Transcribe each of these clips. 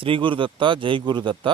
శ్రీ గురుదత్త జై గురుదత్త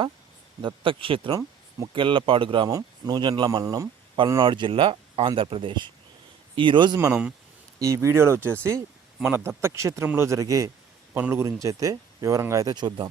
దత్తక్షేత్రం ముక్కెళ్ళపాడు గ్రామం నూజండ్ల మండలం పల్నాడు జిల్లా ఆంధ్రప్రదేశ్. ఈరోజు మనం ఈ వీడియోలో వచ్చేసి మన దత్తక్షేత్రంలో జరిగే పనుల గురించి అయితే వివరంగా అయితే చూద్దాం.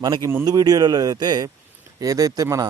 మనకి ముందు వీడియోలలో అయితే ఏదైతే మన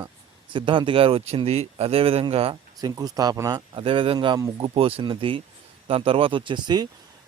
సిద్ధాంతి గారు వచ్చింది అదేవిధంగా శంకుస్థాపన అదేవిధంగా ముగ్గు పోసినది దాని తర్వాత వచ్చేసి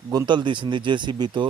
గుంతలు తీసింది జేసీబీతో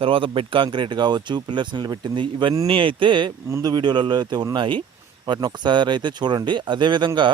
తర్వాత బెడ్ కాంక్రీట్ కావచ్చు పిల్లర్స్ నిలబెట్టింది ఇవన్నీ అయితే ముందు వీడియోలలో అయితే ఉన్నాయి. వాటిని ఒకసారి అయితే చూడండి. అదేవిధంగా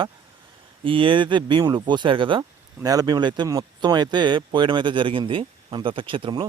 ఈ ఏదైతే భీములు పోసారు కదా నేల భీములు అయితే మొత్తం అయితే పోయడం అయితే జరిగింది మన దత్తక్షేత్రంలో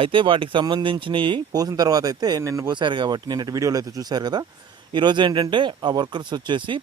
అయితే వాటికి సంబంధించినవి పోసిన తర్వాత అయితే నిన్న పోసారు కాబట్టి నిన్నటి వీడియోలో అయితే చూశారు కదా. ఈరోజు ఏంటంటే ఆ వర్కర్స్ వచ్చేసి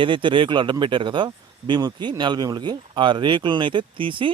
ఏదైతే రేకులు అడ్డం పెట్టారు కదా భీముకి నేల భీములకి ఆ రేకులను అయితే తీసి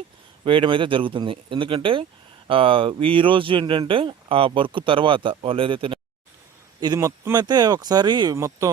వేయడం అయితే జరుగుతుంది. ఎందుకంటే ఈరోజు ఏంటంటే ఆ వర్క్ తర్వాత వాళ్ళు ఏదైతే ఇది మొత్తం అయితే ఒకసారి మొత్తం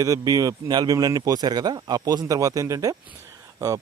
ఏదో బీ నేల భీములన్నీ పోసారు కదా ఆ పోసిన తర్వాత ఏంటంటే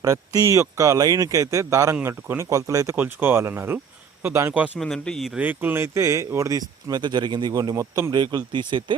ప్రతి ఒక్క లైన్కి అయితే దారం కట్టుకొని కొలతలు అయితే కొలుచుకోవాలన్నారు. సో దానికోసం ఏంటంటే ఈ రేకులను అయితే ఓడదీయడం అయితే జరిగింది. ఇగోండి మొత్తం రేకులు తీసైతే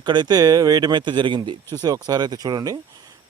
ఇక్కడైతే వేయడం అయితే జరిగింది. చూసి ఒకసారి అయితే చూడండి.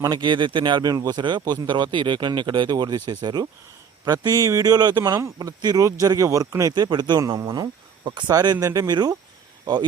మనకి ఏదైతే నేల భీములు పోసారో పోసిన తర్వాత ఈ రేకులన్నీ ఇక్కడైతే ఓడదీసేశారు. ప్రతి వీడియోలో అయితే మనం ప్రతిరోజు జరిగే వర్క్ని అయితే పెడుతూ ఉన్నాం మనం. ఒకసారి ఏంటంటే మీరు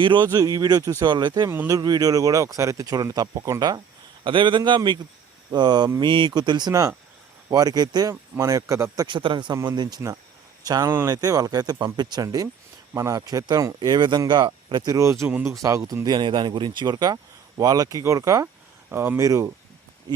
ఈరోజు ఈ వీడియో చూసే వాళ్ళు అయితే ముందు వీడియోలు కూడా ఒకసారి అయితే చూడండి తప్పకుండా. అదేవిధంగా మీకు మీకు తెలిసిన వారికైతే మన యొక్క దత్తక్షేత్రానికి సంబంధించిన ఛానల్ని అయితే వాళ్ళకైతే పంపించండి. మన క్షేత్రం ఏ విధంగా ప్రతిరోజు ముందుకు సాగుతుంది అనే దాని గురించి కూడా వాళ్ళకి కూడా మీరు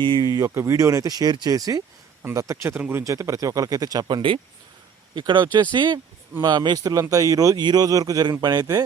ఈ యొక్క వీడియోని అయితే షేర్ చేసి దత్తక్షేత్రం గురించి అయితే ప్రతి ఒక్కరికైతే చెప్పండి. ఇక్కడ వచ్చేసి మా మేస్త్రులంతా ఈ రోజు ఈ రోజు వరకు జరిగిన పని అయితే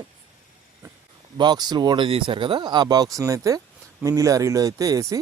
బాక్సులు ఓడర్ చేశారు కదా ఆ బాక్సులను అయితే మినీ లారీలో అయితే వేసి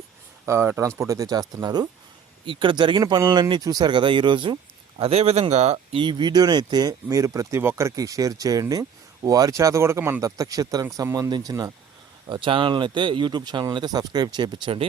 ట్రాన్స్పోర్ట్ అయితే చేస్తున్నారు. ఇక్కడ జరిగిన పనులన్నీ చూశారు కదా ఈరోజు అదేవిధంగా ఈ వీడియోని అయితే మీరు ప్రతి ఒక్కరికి షేర్ చేయండి. వారి చేత కూడా మన దత్తక్షేత్రానికి సంబంధించిన ఛానల్ని అయితే యూట్యూబ్ ఛానల్ని అయితే సబ్స్క్రైబ్ చేయించండి.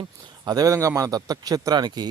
అదేవిధంగా మన దత్తక్షేత్రానికి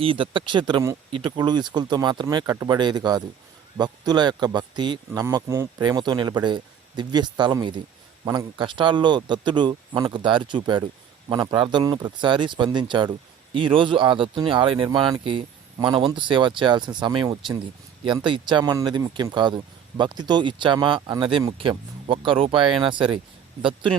ఈ దత్తక్షేత్రము ఇటుకలు ఇసుకలతో మాత్రమే కట్టుబడేది కాదు. భక్తుల యొక్క భక్తి నమ్మకము ప్రేమతో నిలబడే దివ్య స్థలం ఇది. మన కష్టాల్లో దత్తుడు మనకు దారి చూపాడు. మన ప్రార్థనలను ప్రతిసారి స్పందించాడు. ఈరోజు ఆ దత్తుని ఆలయ నిర్మాణానికి మన వంతు సేవ చేయాల్సిన సమయం వచ్చింది. ఎంత ఇచ్చామన్నది ముఖ్యం కాదు. భక్తితో ఇచ్చామా అన్నదే ముఖ్యం. ఒక్క రూపాయి అయినా సరే దత్తుని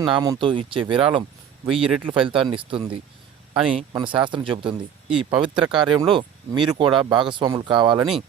నామంతో ఇచ్చే విరాళం వెయ్యి రెట్లు ఫలితాన్ని ఇస్తుంది. అని మన శాస్త్రం చెబుతుంది. ఈ పవిత్ర కార్యంలో మీరు కూడా భాగస్వాములు కావాలని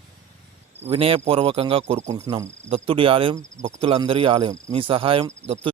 వినయపూర్వకంగా కోరుకుంటున్నాం. దత్తుడి ఆలయం భక్తులందరి ఆలయం. మీ సహాయం దత్తు